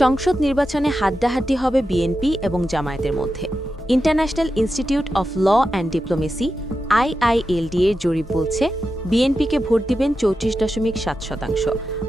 সংসদ নির্বাচনে হাড্ডাহাড্ডি হবে বিএনপি এবং জামায়াতের মধ্যে। International Institute of Law and Diplomacy IILD এর জরিপ বলছে বিএনপিকে ভোট দিবেন চৌত্রিশ দশমিক সাত শতাংশ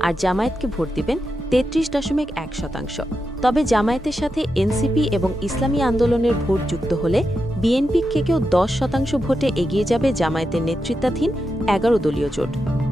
আর জামায়াতকে ভোট দিবেন তেত্রিশ দশমিক এক শতাংশ। তবে জামায়াতের সাথে এনসিপি এবং ইসলামী আন্দোলনের ভোট যুক্ত হলে বিএনপি থেকেও দশ শতাংশ ভোটে এগিয়ে যাবে জামায়াতের নেতৃত্বাধীন এগারো দলীয় জোট।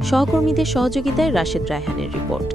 সহকর্মীদের সহযোগিতায় রাশেদ রায়হানের রিপোর্ট।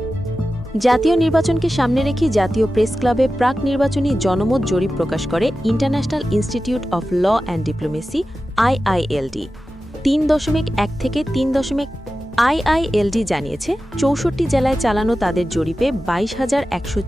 জাতীয় নির্বাচনকে সামনে রেখে জাতীয় প্রেস ক্লাবে প্রাক নির্বাচনী জনমত জরিপ প্রকাশ করে International Institute of Law and Diplomacy IILD তিন দশমিক এক থেকে তিন দশমিক আইআইএলডি জানিয়েছে, চৌষট্টি জেলায় চালানো তাদের জরিপে বাইশ হাজার একশো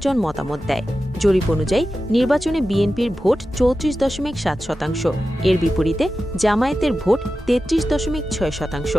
জন মতামত দেয়। জরিপ অনুযায়ী নির্বাচনে বিএনপির ভোট চৌত্রিশ দশমিক সাত শতাংশ, এর বিপরীতে জামায়াতের ভোট তেত্রিশ দশমিক ছয় শতাংশ,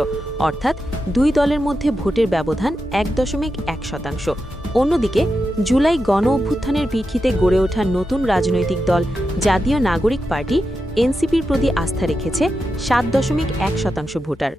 অর্থাৎ দুই দলের মধ্যে ভোটের ব্যবধান এক দশমিক এক শতাংশ। অন্যদিকে, জুলাই গণ অভ্যুত্থানের ভিক্ষিতে গড়ে ওঠা নতুন রাজনৈতিক দল জাতীয় নাগরিক পার্টি এনসিপির প্রতি আস্থা রেখেছে সাত দশমিক এক শতাংশ ভোটার।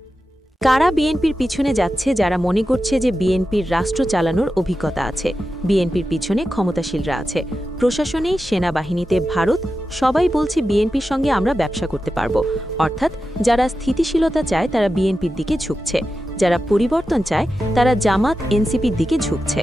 কারা বিএনপির পিছনে যাচ্ছে যারা মনে করছে যে বিএনপির রাষ্ট্র চালানোর অভিজ্ঞতা আছে? বিএনপির পিছনে ক্ষমতাশীলরা আছে। প্রশাসনে, সেনাবাহিনীতে ভারত, সবাই বলছে বিএনপির সঙ্গে আমরা ব্যবসা করতে পারব। অর্থাৎ যারা স্থিতিশীলতা চায় তারা বিএনপির দিকে ঝুঁকছে। যারা পরিবর্তন চায় তারা জামাত, এনসিপির দিকে ঝুঁকছে।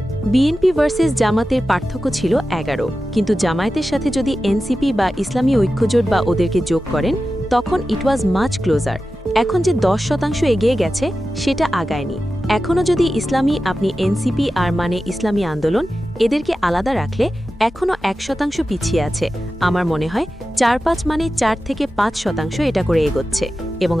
বিএনপি ভার্সেস জামাতের পার্থক্য ছিল এগারো। কিন্তু জামায়াতের সাথে যদি এনসিপি বা ইসলামী ঐক্যজোট বা ওদেরকে যোগ করেন, তখন ইট ওয়াজ মাচ ক্লোজার এখন যে দশ শতাংশ এগিয়ে গেছে, সেটা আগায়নি। এখনও যদি ইসলামী আপনি এনসিপি আর মানে ইসলামী আন্দোলন, এদেরকে আলাদা রাখলে এখনও এক শতাংশ পিছিয়ে আছে। আমার মনে হয় চার পাঁচ মানে চার থেকে পাঁচ শতাংশ এটা করে এগোচ্ছে। এবং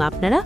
আপনারা?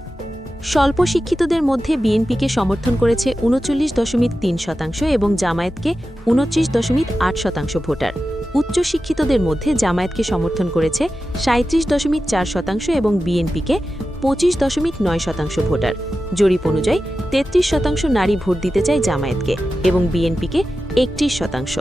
স্বল্প শিক্ষিতদের মধ্যে বিএনপিকে সমর্থন করেছে উনচল্লিশ দশমিক তিন শতাংশ এবং জামায়াতকে উনত্রিশ দশমিক আট শতাংশ ভোটার। উচ্চ শিক্ষিতদের মধ্যে জামায়াতকে সমর্থন করেছে সাঁত্রিশ দশমিক চার শতাংশ এবং বিএনপিকে পঁচিশ দশমিক নয় শতাংশ ভোটার। জরিপ অনুযায়ী তেত্রিশ শতাংশ নারী ভোট দিতে চায় জামায়াতকে এবং বিএনপিকে একত্রিশ শতাংশ।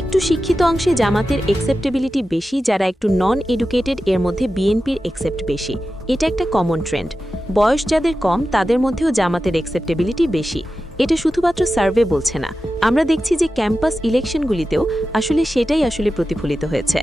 একটু শিক্ষিত অংশে জামাতের একসেপ্টেবিলিটি বেশি, যারা একটু নন এডুকেটেড এর মধ্যে বিএনপির একসেপ্ট বেশি। এটা একটা কমন ট্রেন্ড বয়স যাদের কম, তাদের মধ্যেও জামাতের একসেপ্টেবিলিটি বেশি। এটা শুধুমাত্র সার্ভে বলছে না। আমরা দেখছি যে ক্যাম্পাস ইলেকশনগুলিতেও আসলে সেটাই আসলে প্রতিফলিত হয়েছে।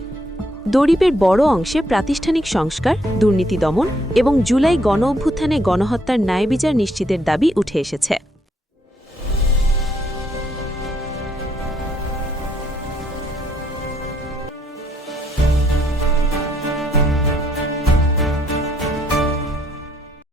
দরিপের বড় অংশে প্রাতিষ্ঠানিক সংস্কার, দুর্নীতি দমন এবং জুলাই গণ অভ্যুত্থানে গণহত্যার ন্যায়বিচার নিশ্চিতের দাবি উঠে এসেছে।